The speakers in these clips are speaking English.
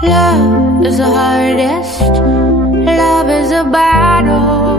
Love is the hardest. Love is a battle.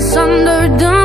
it's under the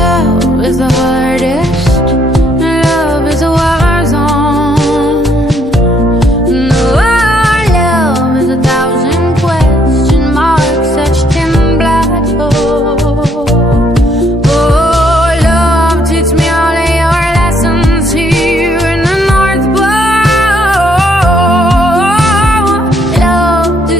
Love is the hardest.